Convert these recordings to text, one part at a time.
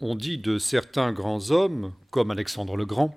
On dit de certains grands hommes, comme Alexandre le Grand,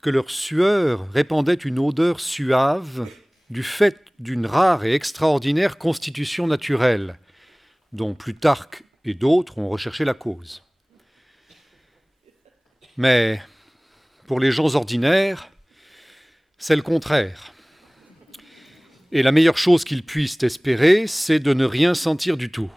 que leur sueur répandait une odeur suave du fait d'une rare et extraordinaire constitution naturelle, dont Plutarque et d'autres ont recherché la cause. Mais pour les gens ordinaires, c'est le contraire. Et la meilleure chose qu'ils puissent espérer, c'est de ne rien sentir du tout.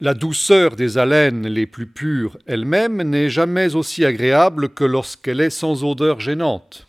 La douceur des haleines les plus pures elle-même n'est jamais aussi agréable que lorsqu'elle est sans odeur gênante,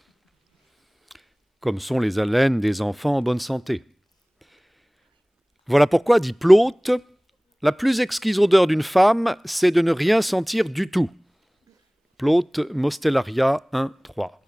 comme sont les haleines des enfants en bonne santé. Voilà pourquoi, dit Plaute, la plus exquise odeur d'une femme, c'est de ne rien sentir du tout. Plaute, Mostellaria 1, 3.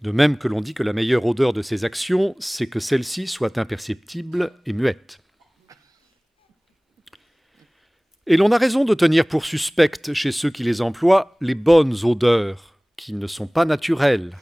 De même que l'on dit que la meilleure odeur de ses actions, c'est que celle-ci soit imperceptible et muette. Et l'on a raison de tenir pour suspectes chez ceux qui les emploient les bonnes odeurs, qui ne sont pas naturelles,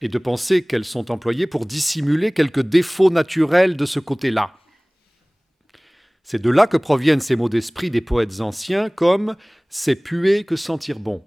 et de penser qu'elles sont employées pour dissimuler quelques défauts naturels de ce côté-là. C'est de là que proviennent ces mots d'esprit des poètes anciens comme c'est puer que sentir bon.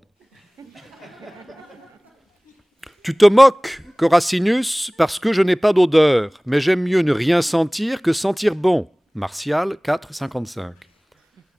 Tu te moques, Coracinus, parce que je n'ai pas d'odeur, mais j'aime mieux ne rien sentir que sentir bon. Martial 4, 55.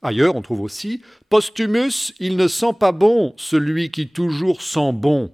Ailleurs, on trouve aussi Posthumus, il ne sent pas bon, celui qui toujours sent bon.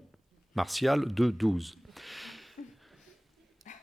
Martial 2, 12.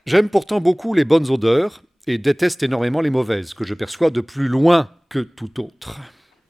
J'aime pourtant beaucoup les bonnes odeurs et déteste énormément les mauvaises, que je perçois de plus loin que tout autre.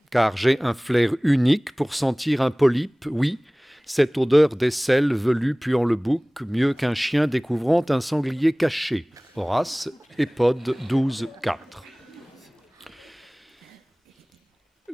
Car j'ai un flair unique pour sentir un polype, oui, cette odeur d'aisselle velue puant le bouc, mieux qu'un chien découvrant un sanglier caché. Horace, Épode 12,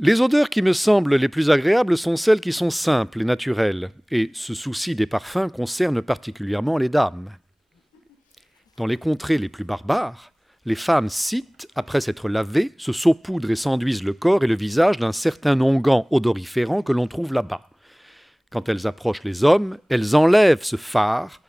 Les odeurs qui me semblent les plus agréables sont celles qui sont simples et naturelles, et ce souci des parfums concerne particulièrement les dames. Dans les contrées les plus barbares, les femmes citent, après s'être lavées, se saupoudrent et s'enduisent le corps et le visage d'un certain onguent odoriférant que l'on trouve là-bas. Quand elles approchent les hommes, elles enlèvent ce phare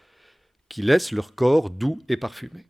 qui laisse leur corps doux et parfumé.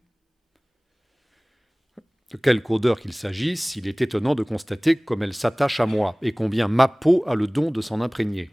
De quelque odeur qu'il s'agisse, il est étonnant de constater comme elle s'attache à moi et combien ma peau a le don de s'en imprégner.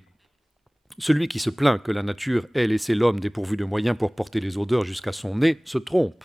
Celui qui se plaint que la nature ait laissé l'homme dépourvu de moyens pour porter les odeurs jusqu'à son nez se trompe.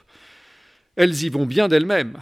Elles y vont bien d'elles-mêmes.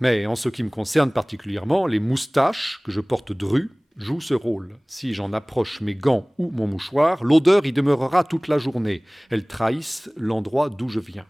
Mais en ce qui me concerne particulièrement, les moustaches que je porte drues jouent ce rôle. Si j'en approche mes gants ou mon mouchoir, l'odeur y demeurera toute la journée. Elles trahissent l'endroit d'où je viens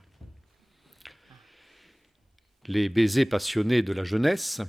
les baisers passionnés de la jeunesse,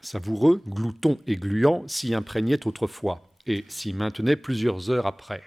savoureux, gloutons et gluants, s'y imprégnaient autrefois et s'y maintenaient plusieurs heures après.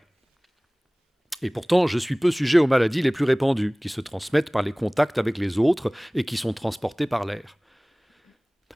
Et pourtant, je suis peu sujet aux maladies les plus répandues, qui se transmettent par les contacts avec les autres et qui sont transportées par l'air.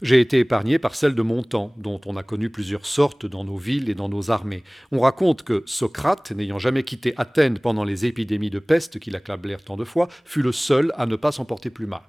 J'ai été épargné par celle de mon temps, dont on a connu plusieurs sortes dans nos villes et dans nos armées. On raconte que Socrate, n'ayant jamais quitté Athènes pendant les épidémies de peste qui l'accablèrent tant de fois, fut le seul à ne pas s'en porter plus mal.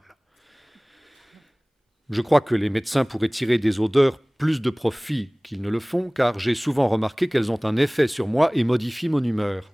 Je crois que les médecins pourraient tirer des odeurs plus de profit qu'ils ne le font, car j'ai souvent remarqué qu'elles ont un effet sur moi et modifient mon humeur.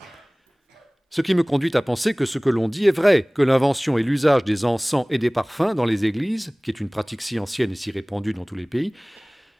Ce qui me conduit à penser que ce que l'on dit est vrai, que l'invention et l'usage des encens et des parfums dans les églises, qui est une pratique si ancienne et si répandue dans tous les pays,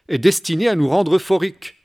est destiné à nous rendre euphoriques,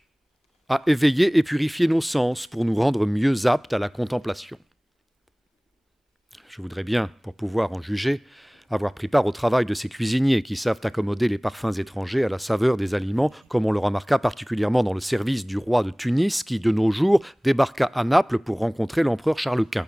à éveiller et purifier nos sens pour nous rendre mieux aptes à la contemplation. Je voudrais bien, pour pouvoir en juger, avoir pris part au travail de ces cuisiniers qui savent accommoder les parfums étrangers à la saveur des aliments, comme on le remarqua particulièrement dans le service du roi de Tunis qui, de nos jours, débarqua à Naples pour rencontrer l'empereur Charles Quint.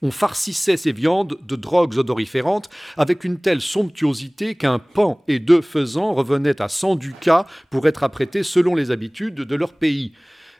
On farcissait ces viandes de drogues odoriférantes avec une telle somptuosité qu'un pan et deux faisans revenaient à 100 ducats pour être apprêtés selon les habitudes de leur pays.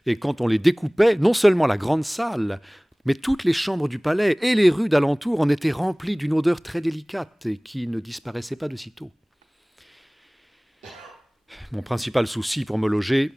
Et quand on les découpait, non seulement la grande salle, mais toutes les chambres du palais et les rues d'alentour en étaient remplies d'une odeur très délicate et qui ne disparaissait pas de sitôt. Mon principal souci pour me loger,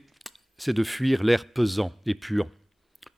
c'est de fuir l'air pesant et puant.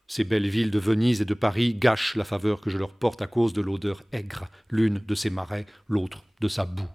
Ces belles villes de Venise et de Paris gâchent la faveur que je leur porte à cause de l'odeur aigre, l'une de ses marais, l'autre de sa boue.